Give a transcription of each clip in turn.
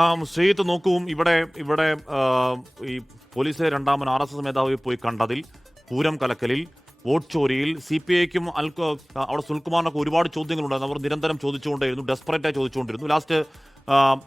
ആ, ശ്രീജിത്ത് നോക്കൂ. ഇവിടെ ഇവിടെ ഈ പോലീസിലെ രണ്ടാമൻ ആർ എസ് എസ് മേധാവി പോയി കണ്ടതിൽ പൂരം കലക്കലിൽ വോട്ട് ചോരിയിൽ സി പി ഐക്കും അൽക്കോ അവിടെ സുൽകുമാറിനൊക്കെ ഒരുപാട് ചോദ്യങ്ങളുണ്ടായിരുന്നു അവർ നിരന്തരം ചോദിച്ചുകൊണ്ടേയിരുന്നു ഡെസ്പറേറ്റായി ചോദിച്ചുകൊണ്ടിരുന്നു. ലാസ്റ്റ്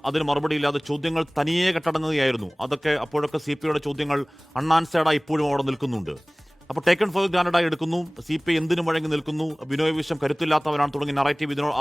അതിന് മറുപടി ഇല്ലാതെ ചോദ്യങ്ങൾ തനിയെ കെട്ടടങ്ങുകയായിരുന്നു. അതൊക്കെ അപ്പോഴൊക്കെ സി പി ഐയുടെ ചോദ്യങ്ങൾ അൺആൻസേർഡായി ഇപ്പോഴും അവിടെ നിൽക്കുന്നുണ്ട്. അപ്പോൾ ടേക്കൺ ഫോർ ഗ്രാൻഡായി എടുക്കുന്നു. സി പി ഐ എന്തിനും വഴങ്ങി നിൽക്കുന്നു? ബിനോയ് വിശ്വം കരുത്തില്ലാത്തവരാണ് തുടങ്ങി നറേറ്റീവ് ഇതിനോ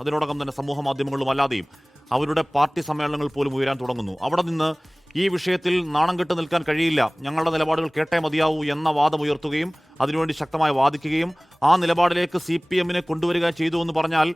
അതിനോടകം തന്നെ സമൂഹ മാധ്യമങ്ങളിലും അല്ലാതെയും. അവരുടെ പാർട്ടി സമ്മേളനങ്ങൾ പോലും ഉയരാൻ തുടങ്ങുന്നു. അവിടെ നിന്ന് ഈ വിഷയത്തിൽ നാണം കെട്ട് നിൽക്കാൻ കഴിയില്ല. ഞങ്ങളുടെ നിലപാടുകൾ കേട്ടേ മതിയാവൂ എന്ന വാദം ഉയർത്തുകയും അതിനുവേണ്ടി ശക്തമായി വാദിക്കുകയും ആ നിലപാടിലേക്ക് സി പി എമ്മിനെ കൊണ്ടുവരിക ചെയ്തു എന്ന് പറഞ്ഞാൽ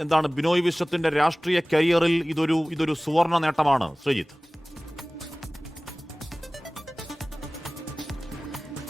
എന്താണ് ബിനോയ് വിശ്വത്തിന്റെ രാഷ്ട്രീയ കരിയറിൽ ഇതൊരു ഇതൊരു സുവർണ നേട്ടമാണ്. ശ്രീജിത്ത്.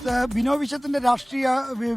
ബിനോ രാഷ്ട്രീയ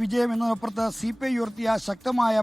വിജയം എന്നതിനപ്പുറത്ത് സി പി ഐ ഉയർത്തിയ ശക്തമായ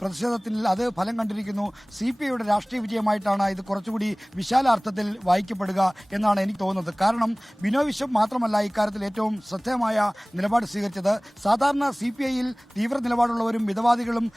പ്രതിഷേധത്തിൽ അത് ഫലം കണ്ടിരിക്കുന്നു. സി പി ഐയുടെ രാഷ്ട്രീയ വിജയമായിട്ടാണ് ഇത് കുറച്ചുകൂടി വിശാലാർത്ഥത്തിൽ വായിക്കപ്പെടുക എന്നാണ് എനിക്ക് തോന്നുന്നത്. കാരണം ബിനോ വിശ്വം മാത്രമല്ല ഇക്കാര്യത്തിൽ ഏറ്റവും ശ്രദ്ധേയമായ നിലപാട് സ്വീകരിച്ചത്. സാധാരണ സി പി ഐയിൽ തീവ്ര നിലപാടുള്ളവരും മിതവാദികളും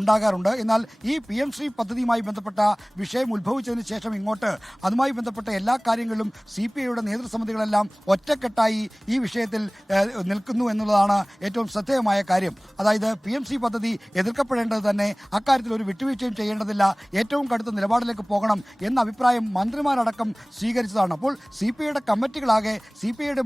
ഉണ്ടാകാറുണ്ട്. എന്നാൽ ഈ പി എം ശ്രീ പദ്ധതിയുമായി ബന്ധപ്പെട്ട വിഷയം ഉത്ഭവിച്ചതിന് ശേഷം ഇങ്ങോട്ട് അതുമായി ബന്ധപ്പെട്ട എല്ലാ കാര്യങ്ങളിലും സി പി ഐയുടെ നേതൃസമിതികളെല്ലാം ഒറ്റക്കെട്ടായി ഈ വിഷയത്തിൽ ഏഹ്, നിൽക്കുന്നു എന്നുള്ളതാണ് ഏറ്റവും ശ്രദ്ധേയമായ കാര്യം. അതായത് പി എം സി പദ്ധതി എതിർക്കപ്പെടേണ്ടത് തന്നെ അക്കാര്യത്തിൽ ഒരു വിട്ടുവീഴ്ചയും ചെയ്യേണ്ടതില്ല. ഏറ്റവും കടുത്ത നിലപാടിലേക്ക് പോകണം എന്ന അഭിപ്രായം മന്ത്രിമാരടക്കം സ്വീകരിച്ചതാണ്. അപ്പോൾ സി പി ഐയുടെ കമ്മിറ്റികളാകെ സി പി ഐയുടെ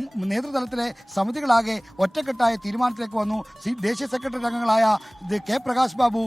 നേതൃതലത്തിലെ സമിതികളാകെ ഒറ്റക്കെട്ടായ തീരുമാനത്തിലേക്ക് വന്നു. ദേശീയ സെക്രട്ടറി അംഗങ്ങളായ കെ പ്രകാശ് ബാബു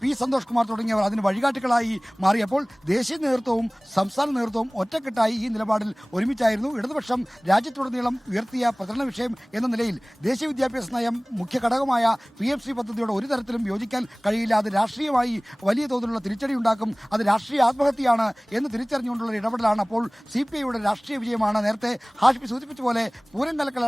പി സന്തോഷ് കുമാർ തുടങ്ങിയവർ അതിന് വഴികാട്ടികളായി മാറിയപ്പോൾ ദേശീയ നേതൃത്വവും സംസ്ഥാന നേതൃത്വവും ഒറ്റക്കെട്ടായി ഈ നിലപാടിൽ ഒരുമിച്ചായിരുന്നു. ഇടതുപക്ഷം രാജ്യത്തുടനീളം ഉയർത്തിയ പ്രചരണ വിഷയം എന്ന നിലയിൽ ദേശീയ വിദ്യാഭ്യാസ നയം മുഖ്യ ഘടകമായ പി എഫ് സി പദ്ധതിയോട് ഒരു തരത്തിലും യോജിക്കാൻ കഴിയില്ല. അത് രാഷ്ട്രീയമായി വലിയ തോതിലുള്ള തിരിച്ചടി ഉണ്ടാക്കും. അത് രാഷ്ട്രീയ ആത്മഹത്യയാണ് എന്ന് തിരിച്ചറിഞ്ഞുകൊണ്ടുള്ള ഇടപെടലാണ് അപ്പോൾ സി പി ഐയുടെ രാഷ്ട്രീയ വിജയമാണ്. നേരത്തെ ഹാഷ്മി സൂചിപ്പിച്ച പോലെ പൂരം കലക്കൽ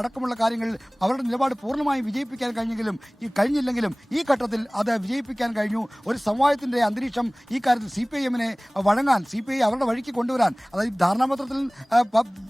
അടക്കമുള്ള കാര്യങ്ങൾ അവരുടെ നിലപാട് പൂർണമായും വിജയിപ്പിക്കാൻ കഴിഞ്ഞെങ്കിലും ഈ കഴിഞ്ഞില്ലെങ്കിലും ഈ ഘട്ടത്തിൽ അത് വിജയിപ്പിക്കാൻ കഴിഞ്ഞു. ഒരു സമവായത്തിന്റെ അന്തരീക്ഷം ഈ കാര്യത്തിൽ സി പി ഐ എമ്മിനെ വഴങ്ങാൻ സി പി ഐ അവരുടെ വഴിക്ക് കൊണ്ടുവരാൻ അതായത് ധാരണാപത്രത്തിൽ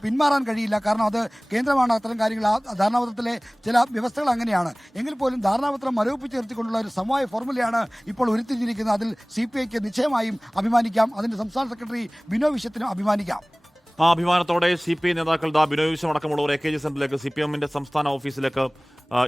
പിന്മാറാൻ കഴിയില്ല. കാരണം അത് കേന്ദ്രമാണ് അത്തരം കാര്യങ്ങൾ ധാരണാപത്രത്തിലെ ചില വ്യവസ്ഥകൾ അങ്ങനെയാണ്. എങ്കിൽ പോലും ധാരണാപത്രം മരവിപ്പിച്ച് നിർത്തിക്കൊണ്ടുള്ള ഒരു സമവായ ഫോർമുലയാണ് ഇപ്പോൾ ഉരുത്തിരിഞ്ഞിരിക്കുന്നത്. അതിൽ സി പി ഐക്ക് നിശ്ചയമായും അഭിമാനിക്കാം. അതിന്റെ സംസ്ഥാന സെക്രട്ടറി ബിനോ വിശ്വത്തിനും അഭിമാനിക്കാം. ആ അഭിമാനത്തോടെ സി പി ഐ നേതാക്കൾ ദാ ബിനോയ് വിശ്വം അടക്കമുള്ളവർ എ കെ ജി സെന്ററിലേക്ക് സി പി എമ്മിന്റെ സംസ്ഥാന ഓഫീസിലേക്ക്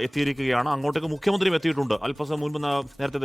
എത്തിയിരിക്കുകയാണ്. അങ്ങോട്ടേക്ക് മുഖ്യമന്ത്രിയും എത്തിയിട്ടുണ്ട്. അല്പസം മുൻപ് നേരത്തെ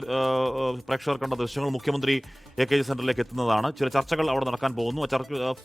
പ്രേക്ഷകർ കണ്ട ദൃശ്യങ്ങൾ മുഖ്യമന്ത്രി എ കെ ജി സെന്ററിലേക്ക് എത്തുന്നതാണ്. ചില ചർച്ചകൾ അവിടെ നടക്കാൻ പോകുന്നു.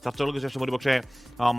ചർച്ചകൾക്ക് ശേഷം ഒരുപക്ഷെ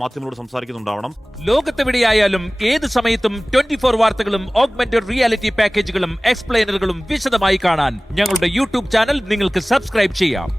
മാധ്യമങ്ങളോട് സംസാരിക്കുന്നുണ്ടാവണം. ലോകത്തെവിടെയായാലും ഏത് സമയത്തും ട്വന്റി ഫോർ വാർത്തകളും ഓഗ്മെന്റഡ് റിയാലിറ്റി പാക്കേജുകളും എക്സ്പ്ലെയിനറുകളും വിശദമായി കാണാൻ ഞങ്ങളുടെ യൂട്യൂബ് ചാനൽ നിങ്ങൾക്ക് സബ്സ്ക്രൈബ് ചെയ്യാം.